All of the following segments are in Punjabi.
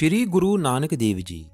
ਸ਼੍ਰੀ ਗੁਰੂ ਨਾਨਕ ਦੇਵ ਜੀ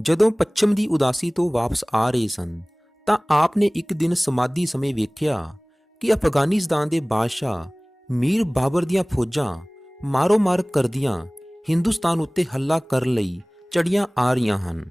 ਜਦੋਂ ਪੱਛਮ ਦੀ ਉਦਾਸੀ ਤੋਂ ਵਾਪਸ ਆ ਰਹੇ ਸਨ, ਤਾਂ ਆਪ ਨੇ ਇੱਕ ਦਿਨ ਸਮਾਧੀ ਸਮੇਂ ਵੇਖਿਆ ਕਿ ਅਫਗਾਨਿਸਤਾਨ ਦੇ ਬਾਦਸ਼ਾਹ ਮੀਰ ਬਾਬਰ ਦੀਆਂ ਫੌਜਾਂ ਮਾਰੋ-ਮਾਰ ਕਰਦੀਆਂ ਹਿੰਦੁਸਤਾਨ ਉੱਤੇ ਹੱਲਾ ਕਰਨ ਲਈ ਚੜੀਆਂ ਆ ਰਹੀਆਂ ਹਨ।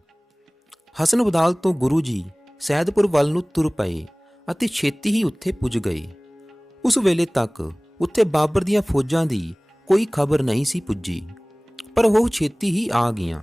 ਹਸਨ ਬਦਾਲ ਤੋਂ ਗੁਰੂ ਜੀ ਸੈਦਪੁਰ ਵੱਲ ਨੂੰ ਤੁਰ ਪਏ ਅਤੇ ਛੇਤੀ ਹੀ ਉੱਥੇ ਪੁੱਜ ਗਏ। ਉਸ ਵੇਲੇ ਤੱਕ ਉੱਥੇ ਬਾਬਰ ਦੀਆਂ ਫੌਜਾਂ ਦੀ ਕੋਈ ਖਬਰ ਨਹੀਂ ਸੀ ਪੁੱਜੀ। ਪਰ ਉਹ ਛੇਤੀ ਹੀ ਆ ਗਈਆਂ।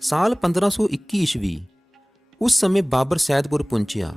ਸਾਲ 1521 ਈਸਵੀ, ਉਸ ਸਮੇਂ ਬਾਬਰ ਸੈਦਪੁਰ ਪਹੁੰਚਿਆ।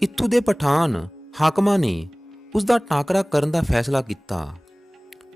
ਇੱਥੋਂ ਦੇ ਪਠਾਨ ਹਾਕਮਾਂ ਨੇ ਉਸ ਦਾ ਟਾਕਰਾ ਕਰਨ ਦਾ ਫੈਸਲਾ ਕੀਤਾ।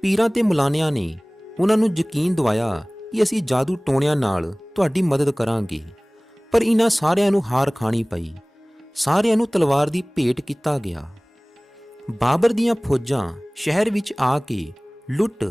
ਪੀਰਾਂ ਤੇ ਮੁਲਾਨਿਆਂ ਨੇ ਉਹਨਾਂ ਨੂੰ ਯਕੀਨ ਦਿਵਾਇਆ ਕਿ ਅਸੀਂ ਜਾਦੂ ਟੋਣਿਆਂ ਨਾਲ ਤੁਹਾਡੀ ਮਦਦ ਕਰਾਂਗੇ। ਪਰ ਇਹਨਾਂ ਸਾਰਿਆਂ ਨੂੰ ਹਾਰ ਖਾਣੀ ਪਈ। ਸਾਰਿਆਂ ਨੂੰ ਤਲਵਾਰ ਦੀ ਭੇਟ ਕੀਤਾ ਗਿਆ। ਬਾਬਰ ਦੀਆਂ ਫੌਜਾਂ ਸ਼ਹਿਰ ਵਿੱਚ ਆ ਕੇ ਲੁੱਟ,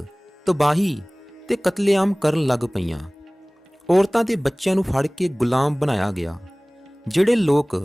ਤਬਾਹੀ ਤੇ ਕਤਲੇਆਮ ਕਰਨ ਲੱਗ ਪਈਆਂ। ਔਰਤਾਂ ਤੇ ਬੱਚਿਆਂ ਨੂੰ ਫੜ ਕੇ ਗੁਲਾਮ ਬਣਾਇਆ ਗਿਆ, ਜਿਹੜੇ ਲੋਕ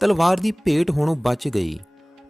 ਤਲਵਾਰ ਦੀ ਭੇਟ ਹੋਣੋਂ ਬਚ ਗਏ,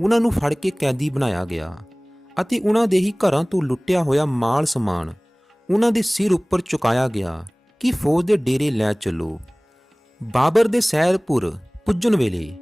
ਉਹਨਾਂ ਨੂੰ ਫੜ ਕੇ ਕੈਦੀ ਬਣਾਇਆ ਗਿਆ ਅਤੇ ਉਹਨਾਂ ਦੇ ਹੀ ਘਰਾਂ ਤੋਂ ਲੁੱਟਿਆ ਹੋਇਆ ਮਾਲ ਸਮਾਨ ਉਹਨਾਂ ਦੇ ਸਿਰ ਉੱਪਰ ਚੁਕਾਇਆ ਗਿਆ ਕਿ ਫੌਜ ਦੇ ਡੇਰੇ ਲੈ ਚੱਲੋ। ਬਾਬਰ ਦੇ ਸੈਰਪੁਰ ਪੁੱਜਣ ਵੇਲੇ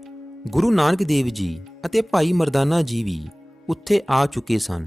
ਗੁਰੂ ਨਾਨਕ ਦੇਵ ਜੀ ਅਤੇ ਭਾਈ ਮਰਦਾਨਾ ਜੀ ਵੀ ਉੱਥੇ ਆ ਚੁੱਕੇ ਸਨ।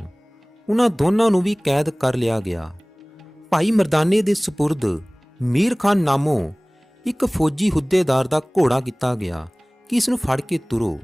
ਉਹਨਾਂ ਦੋਨਾਂ ਨੂੰ ਵੀ ਕੈਦ ਕਰ ਲਿਆ ਗਿਆ। ਭਾਈ ਮਰਦਾਨੇ ਦੇ ਸਪੁਰਦ ਮੀਰ ਖਾਨ ਨਾਮੋਂ ਇੱਕ ਫੌਜੀ ਹੁੱਦੇਦਾਰ ਦਾ ਘੋੜਾ ਕੀਤਾ ਗਿਆ ਕਿ ਇਸ ਨੂੰ ਫੜ ਕੇ ਤੁਰੋ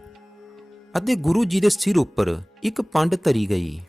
ਅਤੇ ਗੁਰੂ ਜੀ ਦੇ ਸਿਰ ਉੱਪਰ ਇੱਕ ਪੰਡ ਧਰੀ ਗਈ।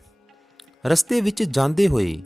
ਰਸਤੇ ਵਿੱਚ ਜਾਂਦੇ ਹੋਏ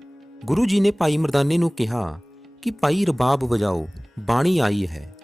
ਗੁਰੂ ਜੀ ਨੇ ਭਾਈ ਮਰਦਾਨੇ ਨੂੰ ਕਿਹਾ ਕਿ ਭਾਈ ਰਬਾਬ ਵਜਾਓ, ਬਾਣੀ ਆਈ ਹੈ।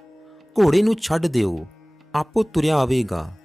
ਘੋੜੇ ਨੂੰ ਛੱਡ ਦਿਓ, ਆਪੋ ਤੁਰਿਆ ਆਵੇਗਾ।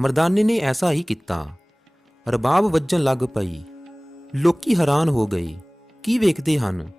ਮਰਦਾਨੇ ਨੇ ਐਸਾ ਹੀ ਕੀਤਾ। ਰਬਾਬ ਵੱਜਣ ਲੱਗ ਪਈ। ਲੋਕੀ ਹੈਰਾਨ ਹੋ ਗਏ। ਕੀ ਵੇਖਦੇ ਹਨ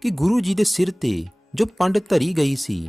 ਕਿ ਗੁਰੂ ਜੀ ਦੇ ਸਿਰ ਤੇ ਜੋ ਪੰਡ ਧਰੀ ਗਈ ਸੀ,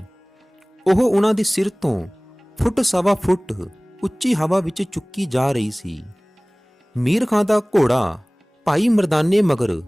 ਉਹ ਉਹਨਾਂ ਦੇ ਸਿਰ ਤੋਂ ਫੁੱਟ ਸਵਾ ਫੁੱਟ ਉੱਚੀ ਹਵਾ ਵਿੱਚ ਚੁੱਕੀ ਜਾ ਰਹੀ ਸੀ। ਮੀਰ ਖਾਂ ਦਾ ਘੋੜਾ ਭਾਈ ਮਰਦਾਨੇ ਮਗਰ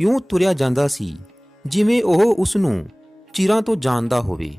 ਇਉਂ ਤੁਰਿਆ ਜਾਂਦਾ ਸੀ, ਜਿਵੇਂ ਉਹ ਉਸ ਨੂੰ ਚਿਰਾਂ ਤੋਂ ਜਾਣਦਾ ਹੋਵੇ।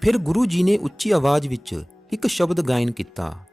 ਫਿਰ ਗੁਰੂ ਜੀ ਨੇ ਉੱਚੀ ਆਵਾਜ਼ ਵਿੱਚ ਇੱਕ ਸ਼ਬਦ ਗਾਇਨ ਕੀਤਾ।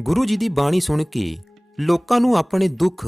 ਗੁਰੂ ਜੀ ਦੀ ਬਾਣੀ ਸੁਣ ਕੇ ਲੋਕਾਂ ਨੂੰ ਆਪਣੇ ਦੁੱਖ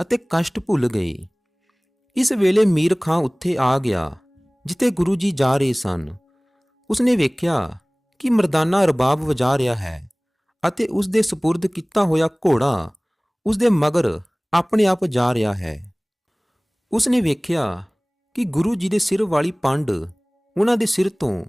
ਅਤੇ ਕਸ਼ਟ ਭੁੱਲ ਗਏ। ਇਸ ਵੇਲੇ ਮੀਰ ਖਾਂ ਉੱਥੇ ਆ ਗਿਆ, ਜਿੱਥੇ ਗੁਰੂ ਜੀ ਜਾ ਰਹੇ ਸਨ। ਉਸਨੇ ਵੇਖਿਆ ਕਿ ਮਰਦਾਨਾ ਰਬਾਬ ਵਜਾ ਰਿਹਾ ਹੈ ਅਤੇ ਉਸ ਦੇ ਸਪੁਰਦ ਕੀਤਾ ਹੋਇਆ ਘੋੜਾ ਉਸ ਦੇ ਮਗਰ ਆਪਣੇ ਆਪ ਜਾ ਰਿਹਾ ਹੈ। ਉਸਨੇ ਵੇਖਿਆ ਕਿ ਗੁਰੂ ਜੀ ਦੇ ਸਿਰ ਵਾਲੀ ਪੰਡ ਉਹਨਾਂ ਦੇ ਸਿਰ ਤੋਂ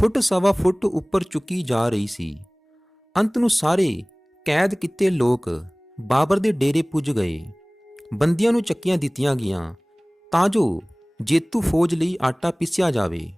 ਫੁੱਟ ਸਵਾ ਫੁੱਟ ਉੱਪਰ ਚੁੱਕੀ ਜਾ ਰਹੀ ਸੀ। ਅੰਤ ਨੂੰ ਸਾਰੇ ਕੈਦ ਕੀਤੇ ਲੋਕ ਬਾਬਰ ਦੇ ਡੇਰੇ ਪੁੱਜ ਗਏ। ਬੰਦੀਆਂ ਨੂੰ ਚੱਕੀਆਂ ਦਿੱਤੀਆਂ ਗਈਆਂ ਤਾਂ ਜੋ ਜੇਤੂ ਫੌਜ ਲਈ ਆਟਾ ਪੀਸਿਆ ਜਾਵੇ।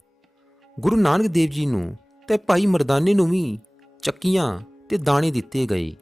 ਗੁਰੂ ਨਾਨਕ ਦੇਵ ਜੀ ਨੂੰ ਤੇ ਭਾਈ ਮਰਦਾਨੇ ਨੂੰ ਵੀ ਚੱਕੀਆਂ ਤੇ ਦਾਣੇ ਦਿੱਤੇ ਗਏ।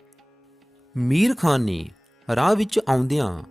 ਮੀਰ ਖਾਨ ਨੇ ਰਾਹ ਵਿੱਚ ਆਉਂਦਿਆਂ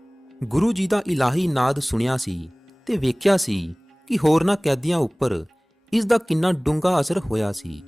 ਗੁਰੂ ਜੀ ਦਾ ਇਲਾਹੀ ਨਾਦ ਸੁਣਿਆ ਸੀ ਤੇ ਵੇਖਿਆ ਸੀ ਕਿ ਹੋਰਨਾਂ ਕੈਦੀਆਂ ਉੱਪਰ ਇਸ ਦਾ ਕਿੰਨਾ ਡੂੰਘਾ ਅਸਰ ਹੋਇਆ ਸੀ।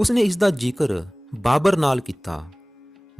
ਉਸਨੇ ਇਸ ਦਾ ਜ਼ਿਕਰ ਬਾਬਰ ਨਾਲ ਕੀਤਾ।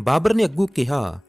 ਬਾਬਰ ਨੇ ਅੱਗੂ ਕਿਹਾ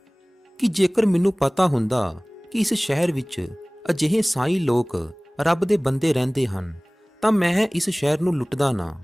ਕਿ ਜੇਕਰ ਮੈਨੂੰ ਪਤਾ ਹੁੰਦਾ ਕਿ ਇਸ ਸ਼ਹਿਰ ਵਿੱਚ ਅਜਿਹੇ ਸਾਈ ਲੋਕ ਰੱਬ ਦੇ ਬੰਦੇ ਰਹਿੰਦੇ ਹਨ, ਤਾਂ ਮੈਂ ਇਸ ਸ਼ਹਿਰ ਨੂੰ ਲੁੱਟਦਾ ਨਾ।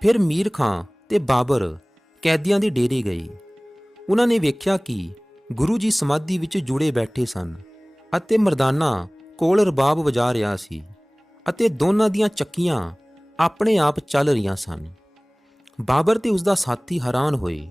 ਫਿਰ ਮੀਰ ਖਾਂ ਤੇ ਬਾਬਰ ਕੈਦੀਆਂ ਦੇ ਡੇਰੇ ਗਏ। ਉਹਨਾਂ ਨੇ ਵੇਖਿਆ ਕਿ ਗੁਰੂ ਜੀ ਸਮਾਧੀ ਵਿੱਚ ਜੁੜੇ ਬੈਠੇ ਸਨ ਅਤੇ ਮਰਦਾਨਾ ਕੋਲ ਰਬਾਬ ਵਜਾ ਰਿਹਾ ਸੀ ਅਤੇ ਦੋਨਾਂ ਦੀਆਂ ਚੱਕੀਆਂ ਆਪਣੇ ਆਪ ਚੱਲ ਰਹੀਆਂ ਸਨ। ਬਾਬਰ ਤੇ ਉਸ ਦਾ ਸਾਥੀ ਹੈਰਾਨ ਹੋਏ।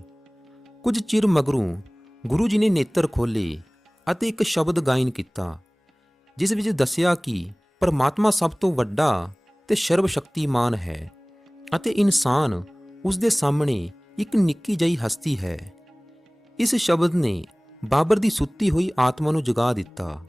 ਕੁਝ ਚਿਰ ਮਗਰੋਂ ਗੁਰੂ ਜੀ ਨੇ ਨੇਤਰ ਖੋਲੇ ਅਤੇ ਇੱਕ ਸ਼ਬਦ ਗਾਇਨ ਕੀਤਾ। ਜਿਸ ਵਿੱਚ ਦੱਸਿਆ ਕਿ ਪਰਮਾਤਮਾ ਸਭ ਤੋਂ ਵੱਡਾ ਤੇ ਸਰਵ ਸ਼ਕਤੀਮਾਨ ਹੈ ਅਤੇ ਇਨਸਾਨ ਉਸ ਦੇ ਸਾਹਮਣੇ ਇੱਕ ਨਿੱਕੀ ਜਿਹੀ ਹਸਤੀ ਹੈ। ਇਸ ਸ਼ਬਦ ਨੇ ਬਾਬਰ ਦੀ ਸੁੱਤੀ ਹੋਈ ਆਤਮਾ ਨੂੰ ਜਗਾ ਦਿੱਤਾ।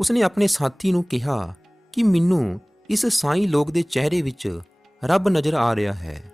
ਉਸਨੇ ਆਪਣੇ ਸਾਥੀ ਨੂੰ ਕਿਹਾ ਕਿ ਮੈਨੂੰ ਇਸ ਸਾਈਂ ਲੋਕ ਦੇ ਚਿਹਰੇ ਵਿੱਚ ਰੱਬ ਨਜ਼ਰ ਆ ਰਿਹਾ ਹੈ।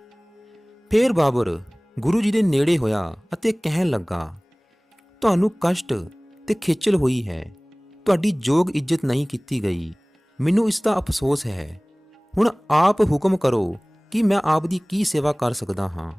ਫੇਰ ਬਾਬਰ ਗੁਰੂ ਜੀ ਦੇ ਨੇੜੇ ਹੋਇਆ ਅਤੇ ਕਹਿਣ ਲੱਗਾ, ਤੁਹਾਨੂੰ ਕਸ਼ਟ ਤੇ ਖੇਚਲ ਹੋਈ ਹੈ। ਤੁਹਾਡੀ ਯੋਗ ਇੱਜ਼ਤ ਨਹੀਂ ਕੀਤੀ ਗਈ। ਮੈਨੂੰ ਇਸ ਦਾ ਅਫਸੋਸ ਹੈ। ਹੁਣ ਆਪ ਹੁਕਮ ਕਰੋ ਕਿ ਮੈਂ ਆਪ ਦੀ ਕੀ ਸੇਵਾ ਕਰ ਸਕਦਾ ਹਾਂ।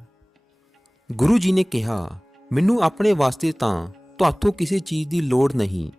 ਗੁਰੂ ਜੀ ਨੇ ਕਿਹਾ, ਮੈਨੂੰ ਆਪਣੇ ਵਾਸਤੇ ਤਾਂ ਤੁਹਾਥੋਂ ਕਿਸੇ ਚੀਜ਼ ਦੀ ਲੋੜ ਨਹੀਂ,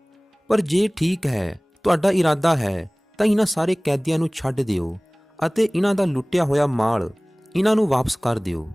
ਪਰ ਜੇ ਠੀਕ ਹੈ, ਤੁਹਾਡਾ ਇਰਾਦਾ ਹੈ, ਤਾਂ ਇਹਨਾਂ ਸਾਰੇ ਕੈਦੀਆਂ ਨੂੰ ਛੱਡ ਦਿਓ ਅਤੇ ਇਹਨਾਂ ਦਾ ਲੁੱਟਿਆ ਹੋਇਆ ਮਾਲ ਇਹਨਾਂ ਨੂੰ ਵਾਪਸ ਕਰ ਦਿਓ।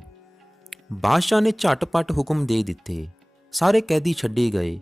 ਬਾਦਸ਼ਾਹ ਨੇ ਝਟਪਟ ਹੁਕਮ ਦੇ ਦਿੱਤੇ। ਸਾਰੇ ਕੈਦੀ ਛੱਡੇ ਗਏ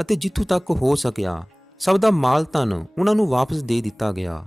ਅਤੇ ਜਿੱਥੋਂ ਤੱਕ ਹੋ ਸਕਿਆ ਸਭ ਦਾ ਮਾਲ ਧਨ ਉਹਨਾਂ ਨੂੰ ਵਾਪਸ ਦੇ ਦਿੱਤਾ ਗਿਆ।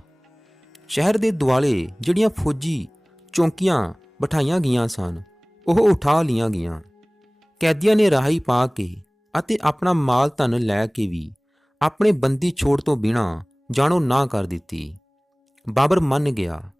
ਸ਼ਹਿਰ ਦੇ ਦੁਆਲੇ ਜਿਹੜੀਆਂ ਫੌਜੀ ਚੌਂਕੀਆਂ ਬਿਠਾਈਆਂ ਗਈਆਂ ਸਨ, ਉਹ ਉਠਾ ਲੀਆਂ ਗਈਆਂ। ਕੈਦੀਆਂ ਨੇ ਰਾਹੀ ਪਾ ਕੇ ਅਤੇ ਆਪਣਾ ਮਾਲ ਧਨ ਲੈ ਕੇ ਵੀ ਆਪਣੇ ਬੰਦੀ ਛੋੜ ਤੋਂ ਬਿਨਾ ਜਾਣੋ ਨਾ ਕਰ ਦਿੱਤੀ। ਬਾਬਰ ਮੰਨ ਗਿਆ।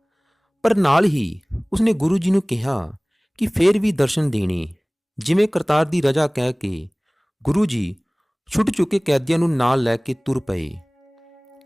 ਪਰ ਨਾਲ ਹੀ ਉਸਨੇ ਗੁਰੂ ਜੀ ਨੂੰ ਕਿਹਾ ਕਿ ਫੇਰ ਵੀ ਦਰਸ਼ਨ ਦੇਣੇ, ਜਿਵੇਂ ਕਰਤਾਰ ਦੀ ਰਜ਼ਾ ਕਹਿ ਕੇ ਗੁਰੂ ਜੀ ਛੁੱਟ ਚੁੱਕੇ ਕੈਦੀਆਂ ਨੂੰ ਨਾਲ ਲੈ ਕੇ ਤੁਰ ਪਏ।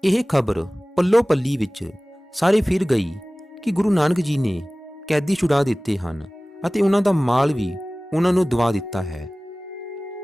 ਇਹ ਖਬਰ ਪੱਲੋ ਪੱਲੀ ਵਿੱਚ ਸਾਰੇ ਫਿਰ ਗਈ ਕਿ ਗੁਰੂ ਨਾਨਕ ਜੀ ਨੇ ਕੈਦੀ ਛੁਡਾ ਦਿੱਤੇ ਹਨ ਅਤੇ ਉਹਨਾਂ ਦਾ ਮਾਲ ਵੀ ਉਹਨਾਂ ਨੂੰ ਦਵਾ ਦਿੱਤਾ ਹੈ।